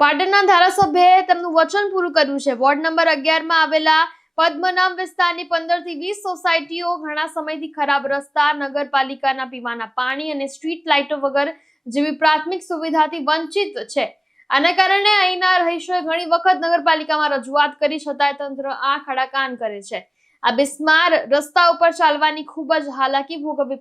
પાટણના ધારાસભ્યએ તેમનું વચન પૂરું કર્યું છે. વોર્ડ નંબર અગિયારમાં આવેલા પદ્મનામ વિસ્તારની પંદરથી વીસ સોસાયટીઓ ઘણા સમયથી ખરાબ રસ્તા, નગરપાલિકાના પીવાના પાણી અને સ્ટ્રીટ લાઇટો વગર જેવી પ્રાથમિક સુવિધાથી વંચિત છે. આના કારણે અહીંના રહીશોએ ઘણી વખત નગરપાલિકામાં રજૂઆત કરી, છતાંય તંત્ર આંખ ખડાકાન કરે છે. આ બિસ્માર રસ્તા ઉપર ચાલવાની ખૂબ જ હાલાકી ભોગવવી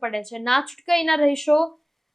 પડે છે. ના છૂટકે અહીંના રહીશો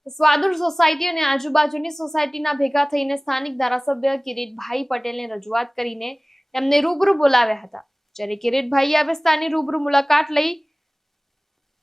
સ્વાદુર સોસાયટી અને આજુબાજુની સોસાયટીના ભેગા થઈને સ્થાનિક ધારાસભ્ય કિરીટભાઈ પટેલને રજૂઆત કરીને તેમને રૂબરૂ બોલાવ્યા હતા. જ્યારે કિરીટભાઈએ હવે સ્થાનની રૂબરૂ મુલાકાત લઈ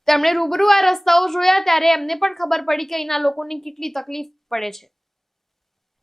તેમણે રૂબરૂ આ રસ્તાઓ જોયા, ત્યારે એમને પણ ખબર પડી કે અહીંના લોકોને કેટલી તકલીફ પડે છે.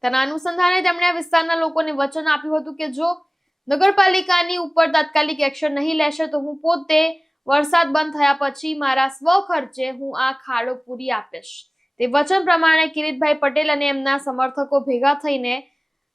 તેના અનુસંધાને તેમણે આ વિસ્તારના લોકોને વચન આપ્યું હતું કે જો નગરપાલિકાની ઉપર તાત્કાલિક એક્શન નહીં લેશે, તો હું પોતે વરસાદ બંધ થયા પછી મારા સ્વ ખર્ચે હું આ ખાડો પૂરી આપીશ. તે વચન પ્રમાણે કિરીટભાઈ પટેલ અને એમના સમર્થકો ભેગા થઈને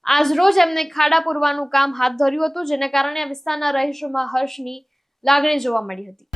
આજરોજ એમને ખાડા પૂરવાનું કામ હાથ ધર્યું હતું, જેને કારણે આ વિસ્તારના રહીશોમાં હર્ષની લાગણી જોવા મળી હતી.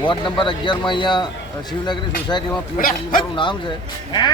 વોર્ડ નંબર અગિયારમાં અહીંયા શિવનગરી સોસાયટીમાં પિયુષજી મારું નામ છે.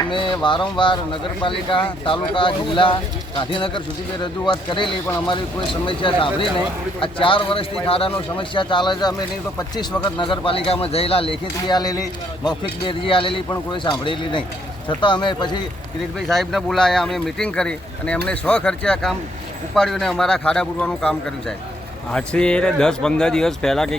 અમે વારંવાર નગરપાલિકા તાલુકા જિલ્લા ગાંધીનગર સુધી બે રજૂઆત કરેલી પણ અમારી કોઈ સમસ્યા સાંભળી નહીં. આ ચાર વર્ષથી ખાડાનો સમસ્યા ચાલે છે. અમે નહીં તો પચીસ વખત નગરપાલિકામાં જયેલા લેખિત બી આલેલી મૌખિક બી અરજી આલેલી પણ કોઈ સાંભળેલી નહીં. છતાં અમે પછી કિરીટભાઈ સાહેબને બોલાયા અમે મિટિંગ કરી અને એમને સ્વ ખર્ચે આ કામ ઉપાડ્યું અને અમારા ખાડા પૂરવાનું કામ કર્યું સાહેબ. આજથી એટલે દસ પંદર દિવસ પહેલા કે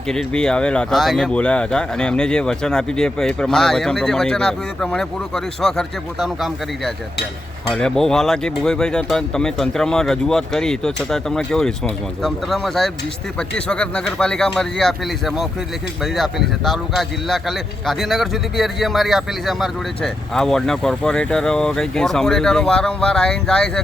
કિરીટભાઈ આવેલા હતા તમે બોલાયા હતા અને એમને જે વચન આપ્યું હતું એ- પ્રમાણે વચન પ્રમાણે વચન આપ્યું એ પ્રમાણે પૂરું કર્યું. સ્વ ખર્ચે પોતાનું કામ કરી રહ્યા છે અત્યારે. એટલે બહુ હાલાકી ભૂગોઈભાઈ તમે તંત્રમાં રજૂઆત કરી તો છતાં તમને કેવો રિસ્પોન્સ મળતો તંત્રમાં સાહેબ વીસથી પચીસ વખત નગરપાલિકામાં અરજી આપેલી છે મૌખિક લેખિત બધી આપેલી છે. તાલુકા જિલ્લા કલે ગાંધીનગર સુધી બી અરજી અમારી આપેલી છે અમારી જોડે છે. આ વોર્ડના કોર્પોરેટરો કઈ કઈ કોર્પોરેટરો વારંવાર આવીને જાય છે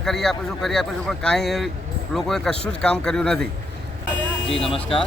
કરી આપીશું કરી આપીશું પણ કાંઈ લોકોએ કશું જ કામ કર્યું નથી. જી, નમસ્કાર.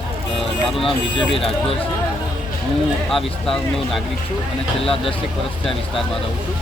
મારું નામ વિજયભાઈ રાજગોર છે. હું આ વિસ્તારનો નાગરિક છું અને છેલ્લા દસેક વર્ષથી આ વિસ્તારમાં રહું છું.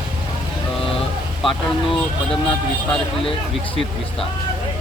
પાટણનો પદમનાથ વિસ્તાર એટલે વિકસિત વિસ્તાર.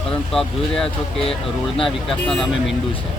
પરંતુ આપ જોઈ રહ્યા છો કે રોડના વિકાસના નામે મીંડું છે.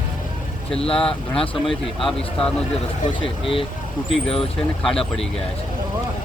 છેલ્લા ઘણા સમયથી આ વિસ્તારનો જે રસ્તો છે એ તૂટી ગયો છે અને ખાડા પડી ગયા છે.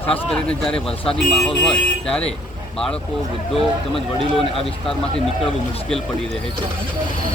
ખાસ કરીને જ્યારે વરસાદી માહોલ હોય ત્યારે બાળકો, વૃદ્ધો તેમજ વડીલોને આ વિસ્તારમાંથી નીકળવું મુશ્કેલ પડી રહે છે.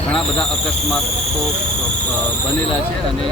ઘણા બધા અકસ્માતો બનેલા છે અને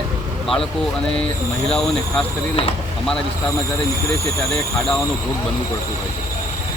બાળકો અને મહિલાઓને ખાસ કરીને અમારા વિસ્તારમાં જ્યારે નીકળે છે ત્યારે ખાડાઓનો ભોગ બનવું પડતું હોય છે.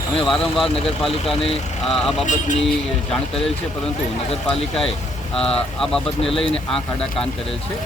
અમે વારંવાર નગરપાલિકાને આ આ બાબતની જાણ કરેલ છે, પરંતુ નગરપાલિકાએ આ આ બાબતને લઈને આંખ આડા કાન કરેલ છે.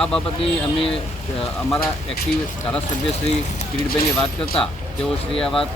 આ બાબતની અમે અમારા એક્ટિવ ધારાસભ્ય શ્રી કિરીટભાઈની વાત કરતાં, તેઓ શ્રી આ વાત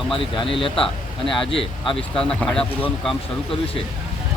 અમારી ધ્યાને લેતા અને આજે આ વિસ્તારના ખાડા પૂરવાનું કામ શરૂ કર્યું છે.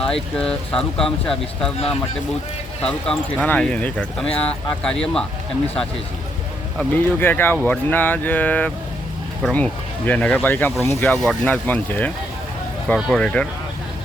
આ એક સારું કામ છે. આ વિસ્તારના માટે બહુ સારું કામ છે. અમે આ આ કાર્યમાં એમની સાથે છીએ. બીજું કે આ વોર્ડના જ પ્રમુખ જે નગરપાલિકા પ્રમુખ છે આ વોર્ડના જ પણ છે કોર્પોરેટર.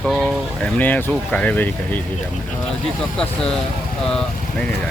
તો એમને શું કાર્યવાહી કરી છે જી ચોક્કસ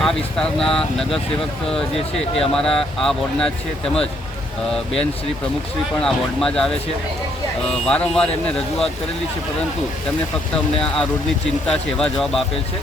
આ વિસ્તારના નગરસેવક જે છે એ અમારા આ વોર્ડના જ છે. તેમજ બેન શ્રી પ્રમુખશ્રી પણ આ વોર્ડમાં જ આવે છે. વારંવાર એમને રજૂઆત કરેલી છે, પરંતુ તેમને ફક્ત અમને આ રોડની ચિંતા છે એવા જવાબ આપેલ છે.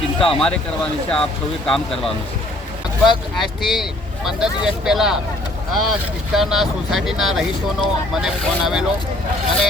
ચિંતા અમારે કરવાની છે, આપ સૌએ કામ કરવાનું છે. લગભગ આજથી પંદર દિવસ પહેલાં આ વિસ્તારના સોસાયટીના રહીશોનો મને ફોન આવેલો અને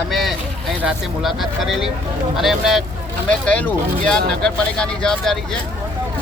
અમે અહીં રાતે મુલાકાત કરેલી અને એમને, અમે કહેલું કે આ નગરપાલિકાની જવાબદારી છે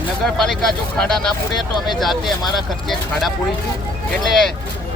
નગરપાલિકા જો ખાડા ના પૂરે, તો અમે જાતે અમારા ખર્ચે ખાડા પૂરીશું. એટલે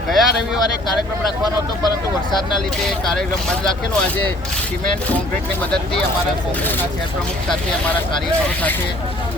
ગયા રવિવારે કાર્યક્રમ રાખવાનો હતો, પરંતુ વરસાદના લીધે કાર્યક્રમ બંધ રાખેલો. આજે સિમેન્ટ કોન્ક્રીટની મદદથી અમારા કોંગ્રેસના શહેર પ્રમુખ સાથે, અમારા કાર્યકરો સાથે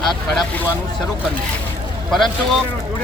આ ખાડા પૂરવાનું શરૂ કર્યું. પરંતુ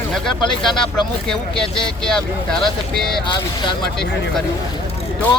નગરપાલિકાના પ્રમુખ એવું કહે છે કે આ ધારાસભ્યએ આ વિસ્તાર માટે શું કર્યું? તો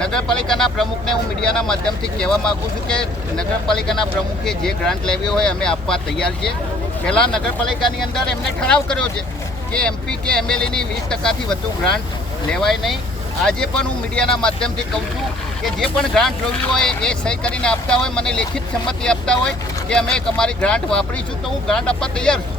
નગરપાલિકાના પ્રમુખને હું મીડિયાના માધ્યમથી કહેવા માગું છું કે નગરપાલિકાના પ્રમુખે જે ગ્રાન્ટ લેવી હોય અમે આપવા તૈયાર છીએ. પહેલાં નગરપાલિકાની અંદર એમને ઠરાવ કર્યો છે કે એમપી કે એમએલએની વીસ ટકાથી વધુ ગ્રાન્ટ લેવાય નહીં. આજે પણ હું મીડિયાના માધ્યમથી કહું છું કે જે પણ ગ્રાન્ટ લેવી હોય એ સહી કરીને આપતા હોય, મને લેખિત સંમતિ આપતા હોય કે અમે અમારી ગ્રાન્ટ વાપરીશું તો હું ગ્રાન્ટ આપવા તૈયાર છું.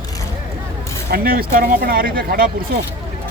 અન્ય વિસ્તારોમાં પણ આ રીતે ખાડા પૂરશો?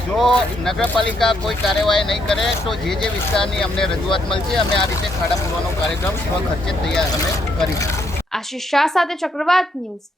જો નગરપાલિકા કોઈ કાર્યવાહી નહીં કરે, તો જે જે વિસ્તારની અમને રજૂઆત મળશે, અમે આ રીતે ખાડા પૂરવાનો કાર્યક્રમ સ્વખર્ચે તૈયાર અમે કરીશું આશીષ શાહ સાથે ચક્રવાત ન્યૂઝ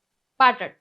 પાટણ.